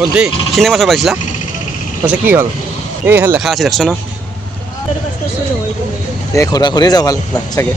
ভণ্টি চিনেমা চাব পাইছিলা কৈছে কি হ'ল? এই হ'ল লেখা আছে দেখছ ন? এই ঘূৰা ঘূৰি যাওঁ ভালো না চাগে।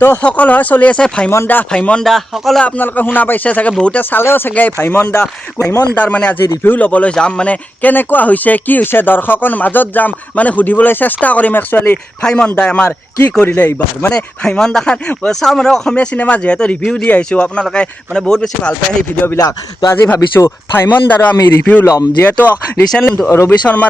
তো সকলো চলি আছে ভাইমন দা ভাইমন দা সকলোৱে আপোনালোকে শুনা পাইছে চাগে, বহুতে চালেও চাগে ভাইমন দা ভাইমন দাৰ মানে আজি ৰিভিউ ল'বলৈ যাম মানে কেনেকুৱা হৈছে, কি হৈছে, দৰ্শকৰ মাজত যাম মানে সুধিবলৈ চেষ্টা কৰিম একচুৱেলি ভাইমন দাই আমাৰ কি কৰিলে এইবাৰ। মানে ভাইমন দাখান চাম আৰু অসমীয়া চিনেমা যিহেতু ৰিভিউ দি আহিছোঁ, আপোনালোকে মানে বহুত বেছি ভালো পায় সেই ভিডিঅ'বিলাক। তো আজি ভাবিছোঁ ভাইমন দাৰো আমি ৰিভিউ ল'ম। যিহেতু ৰিচেণ্টলি ৰবি শৰ্মা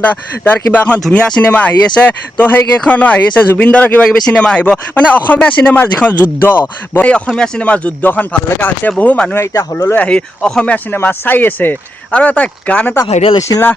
দা, তাৰ কিবা এখন ধুনীয়া চিনেমা আহি আছে, তো সেইকেইখনো আহি আছে, জুবিন দাৰৰ কিবা কিবি চিনেমা আহিব। মানে অসমীয়া চিনেমাৰ যিখন যুদ্ধ। সেই অসমীয়া চিনেমাৰ যুদ্ধখন ভাল লগা হৈছে। বহু মানুহে এতিয়া হললৈ আহি অসমীয়া চিনেমা চাই আছে। আৰু এটা গান এটা ভাইৰেল হৈছিল না?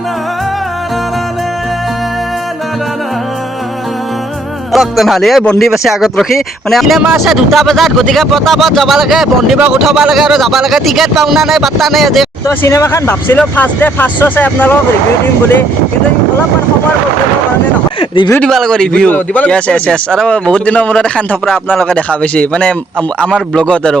তেনেহ'লে এই বন্দী বাছে আগত ৰখি। মানে চিনেমা আছে দুটা বজাত গতিকে পটাপট যাব লাগে বন্দীবাক উঠাব লাগে আৰু যাব লাগে। টিকেট পাওঁ না নাই পাত্তা নাই আজি। তো চিনেমাখন ভাবছিলোঁ ফাৰ্ষ্ট ডে ফাৰ্ষ্ট শ্ব' চাই আপোনালোকক ৰিভিউ দিম বুলি কিন্তু অলপমান সময়ৰ প্ৰব্লেমৰ কাৰণে নহয়। ৰিভিউ দিব লাগে ৰিভিউ লাগিব। য়েছ য়েছ য়েছ আৰু বহুত দিনৰ মূৰত এখন থপৰা আপোনালোকে দেখা পাইছে। মানে আম- আমাৰ ব্লগত আৰু।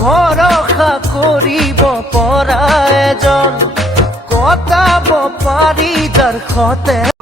ভৰসা কৰিব পৰা এজন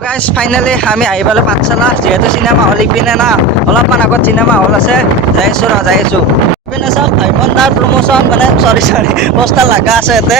গাইজ ফাইনেলি আমি আহি পালোঁ পাঠশালা, যিহেতু চিনেমা হল ইপিনে না, অলপমান আগত চিনেমা হল আছে যাই আছোঁ ৰ যাই আছোঁ ইপিনে চাওক ভাইমনদাৰ প্ৰমোশ্যন মানে চৰি চৰি পোষ্টাৰ লগা আছে ইয়াতে।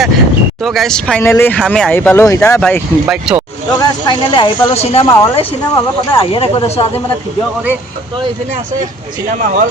তো গাইজ ফাইনেলি আমি আহি পালোঁ এতিয়া বাইক বাইক থ তো ফাইনেলি আহি পালোঁ চিনেমা হল এই চিনেমা হলত সদায় আহিয়ে থাকোঁ আজি মানে ভিডিঅ' কৰি, তো এইপিনে আছে চিনেমা হল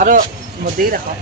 আৰু মোদী ৰাখা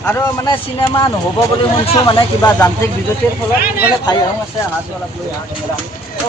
আৰু মানে চিনেমা নহ'ব বুলি শুনিছোঁ মানে কিবা যান্ত্ৰিক বিজুতিৰ ফলত। মানে ভাই আহোঁ আছে যোৱা অলপ লৈ আহা।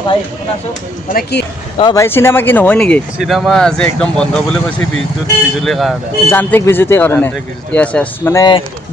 ভাই শুনাছোঁ মানে কি অ' ভাই চিনেমা কি নহয় নেকি? চিনেমা আজি একদম বন্ধ বুলি কৈছে বিদ্যুৎ বিজুলীৰ কাৰণে। যান্ত্ৰিক বিজুতিৰ কাৰণে। য়েছ য়েছ মানে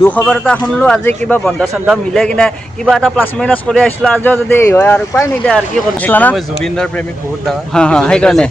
দুখবৰ এটা শুনিলোঁ আজি কিবা বন্ধ চন্ধ মিলাই কিনে কিবা এটা প্লাছ মাইনাছ কৰি আহিছিলোঁ আজিও যদি হয় আৰু উপায় নিদিয়ে আৰু কি কৰিছিলা না? জুবিনদাৰ প্ৰেমিক বহুত ডাঙৰ। সেইকাৰণে।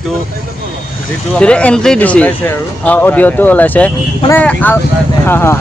যিটো এণ্ট্ৰি দিছে। অডিঅ'টো ওলাইছে। মানে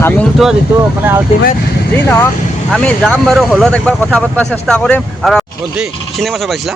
হামিংটো যিটো মানে আল্টিমেট যি নহওক আমি যাম বাৰু হলত একবাৰ কথা পাতিব চেষ্টা কৰিম আৰু ভণ্টি চিনেমা চাব আহিছিলা?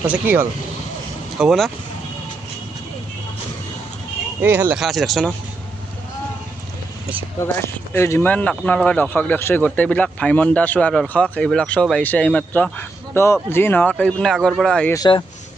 কৈছে কি হ'ল? হ'ব না? এই হ'ল লেখা আছে দেখছ ন এই যিমান আপোনালোকে দৰ্শক দেখছে গোটেইবিলাক ভাইমন দা চোৱা দৰ্শক এইবিলাক চব আহিছে এইমাত্ৰ। তো যি নহওক এইপিনে আগৰ পৰা আহি আছে।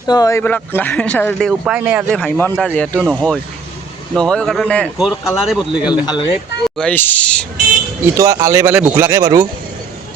তো এইবিলাক নাই উপায় নাই আজি ভাইমন দা যিহেতু নহয় নহয় কাৰণে কালাৰে বদলি গ'ল ইটো আলে পালে ভোক লাগে বাৰু।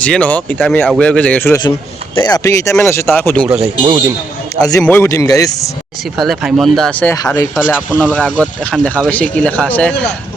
যিয়ে নহওক এতিয়া আমি আগুৱাই আগুৱাই যাই আছোঁ দেচোন। এই আপি কেইটামান আছে তাক সুধোঁ যায় মই সুধিম। আজি মই সুধিম গাইছ সিফালে ভাইমন দা আছে আৰু ইফালে আপোনালোকে আগত এখন দেখা পাইছে কি লেখা আছে?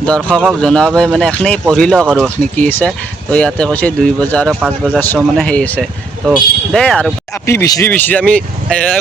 দৰ্শকক জনাব মানে এখনি পঢ়ি লওক আৰু এখনি কি আছে। তো ইয়াতে কৈছে দুই বজা আৰু পাঁচ বজাৰ শ্ব' মানে সেই আছে। তো দেই আৰু আপি বিচৰি বিচৰি আমি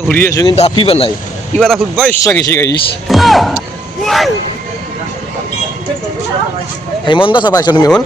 ঘূৰি আছোঁ কিন্তু আপি পোৱা নাই। কিবা এটা সুধিব ইচ্ছা গৈছে গাইছ হেমন্ত চাব আহিছ তুমি শুন?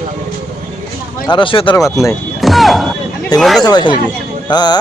আৰু চুৱেটাৰ মাত নাই। হেমন্ত চাব আহিছ নেকি? হা হা।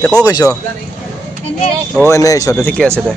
তে ক'ত কৈছ? অঁ এনেই আহিছ দে ঠিকে আছে দে।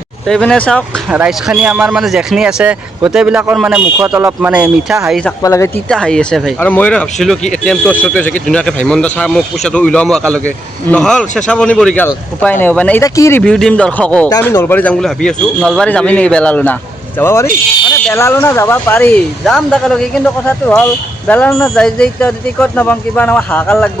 তো এইপিনে চাওক ৰাইচখিনি আমাৰ মানে যেখিনি আছে গোটেইবিলাকৰ মানে মুখত অলপ মানে মিঠা হাঁহি থাকিব লাগে তিতা হাঁহি আছে ভাই। আৰু মই ভাবছিলোঁ কি এ টি এমটো ওচৰতে আছে কি ধুনীয়াকৈ ভাইমন্ত চা মোক পইচাটো মই একেলগে। নহ'ল চেঁচা বনি পৰি গ'ল। উপায় নাই উপায় নাই। এতিয়া কি ৰিভিউ দিম দৰ্শকক? এতিয়া আমি নলবাৰী যাম বুলি ভাবি আছোঁ। নলবাৰী যাবি নেকি বেলালোনা? যাব পাৰি মানে বেলালোনা যাব পাৰি। যাম তাকেলগে কিন্তু কথাটো হ'ল বেলালোনা যাই যে এতিয়া টিকট নাপাম কিবা নহয় হাহাকাৰ লাগব।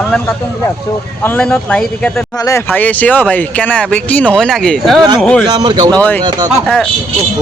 অনলাইন কাটিম বুলি ভাবছোঁ। অনলাইনত নাই টিকেট। ফালে ভাই আহিছে অ ভাই কেনে? কি নহয় নেকি নহয়।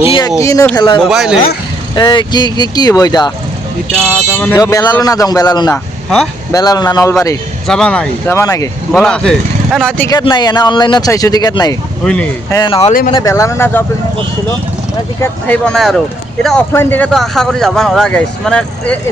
কি কিনো ফেল মোবাইল এ কি কি কি হ'ব এতিয়া? এতিয়া বেলালোনা যাওঁ বেলালোনা হা? বেলালোনা নলবাৰী। যাবা নাই? যাবা নেকি? ব'লা। আছে? এ নহয় টিকেট নাই এনে অনলাইনত চাইছোঁ টিকেট নাই। হয় নেকি? নহ'লে মানে বেলালোনা যোৱা প্লেনিং কৰিছিলোঁ মানে টিকেট সেই বনাই আৰু। এতিয়া অফলাইন টিকেটটো আশা কৰি যাব নোৱাৰা গাইছ মানে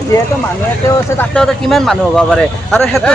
যিহেতু মানুহ এটাও আছে তাতেও কিমান মানুহ হ'ব পাৰে? আৰু সেইটো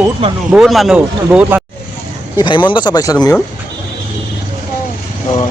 বহুত মানুহ বহুত মানুহ বহুত মানুহ। কি ভাইমন্ত চাব আহিছিলা তুমি অঁ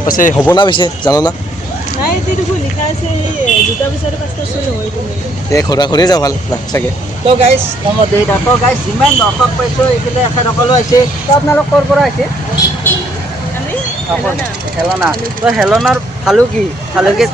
পাছে হ'ব না পিছে জানো না? এই ঘূৰা ঘূৰি যাওঁ ভালো না চাগে। তো গাইছ মই দুইটা তো গাইছ যিমান দৰ্শক পাইছোঁ এইফালে এখেতসকলো আহিছে। তো আপোনালোক ক'ৰ পৰা আহিছে? হেলনা তো হেলনাৰ খালোঁ কি? খালোঁ কি?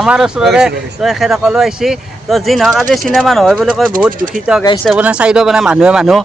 আমাৰ ওচৰৰে তো এখেতসকলো আহিছে। তো যি নহওক, আজি চিনেমা নহয় বুলি কৈ বহুত দুখিত গাইছে মানে চাইডৰ মানে মানুহে মানুহ।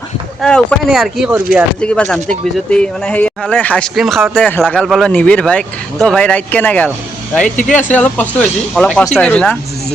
উপায় নাই আৰু, কি কৰিবি আৰু? আজি কিবা যান্ত্ৰিক বিজুতি মানে সেইফালে আইচক্ৰীম খাওঁতে লাগাল পালোঁ নিবিৰ বাইক তো ভাই ৰাইট কেনে গ'ল? এই ঠিকে আছে অলপ কষ্ট হৈছে। অলপ কষ্ট হৈছে না?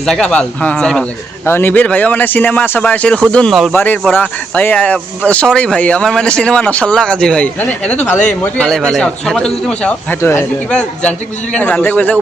জেগা ভালো লাগে নিবিৰ ভাইও মানে চিনেমা চাব আহিছিল সুদূৰ নলবাৰীৰ পৰা। ভাই চৰি ভাই আমাৰ মানে চিনেমা নচলাক আজি ভাই। এনেতো ভালেই ভালে, ভালে। সেইটোৱে।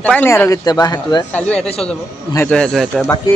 উপায় নাই আৰু কেতিয়াবা সেইটোৱে। সেইটোৱে সেইটোৱে সেইটোৱে বাকী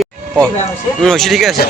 ঠিকে আছে।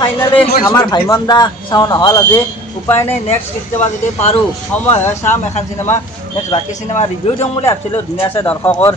ফাইনেলি আমাৰ ভাইমন দা চাওঁ নহ'ল আজি। উপায় নাই নেক্সট কেতিয়াবা যদি পাৰোঁ সময় হয় চাম এখন চিনেমা। নেক্সট বাকী চিনেমা ৰিভিউ দিওঁ বুলি ভাবিছিলোঁ ধুনীয়া আছে দৰ্শকৰ।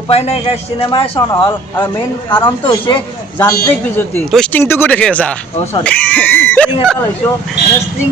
উপায় নাই গাই চিনেমাই চাওঁ নহ'ল আৰু মেইন কাৰণটো হৈছে যান্ত্ৰিক বিজুতি। তই ষ্টিংটোকো দেখি আছা? অ' চৰি। ষ্ট্ৰিং এটা লৈছোঁ।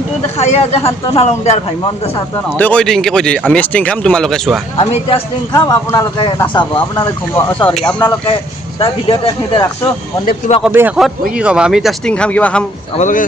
মানে দেখাই যে সান্তনা লওঁ দে আৰু ভাইমন দা তই নহয় কৈ দি ইনকে কৈ দি আমি ষ্টিং খাম তোমালোকে চোৱা। আমি এতিয়া ষ্ট্ৰিং খাম আপোনালোকে নাচাব। আপোনালোকে ঘুম চৰি আপোনালোকে তাৰ ভিডিঅ'টো এইখিনিতে ৰাখছোঁ। মনদেৱ কিবা কবি শেষত? মই কি ক'ম আমি এতিয়া ষ্টিং খাম কিবা খাম। আপোনালোকে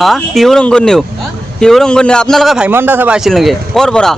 হা? তিহু ৰংগুন নিও তিহু ৰংগুন নিও আপোনালোকে ভাইমন দা চাব আহিছিল নেকি? ক'ৰ পৰা?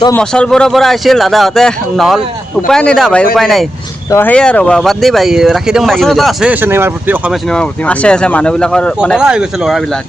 তো মচলবোৰৰ পৰা আহিছিল দাদাহঁতে নহ'ল। উপায় নাই দা ভাই উপায় নাই। তো সেয়াই আৰু বাদ দি ভাই ৰাখি দিওঁ লাগি আছে চিনেমাৰ প্ৰতি অসমীয়া চিনেমাৰ প্ৰতি আছে আছে মানুহবিলাকৰ মানে হৈ গৈছে ল'ৰাবিলাক।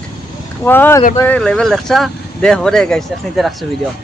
লেভেল দেখছা। দে হ'ব দে গাইছে ৰাখছোঁ ভিডিঅ'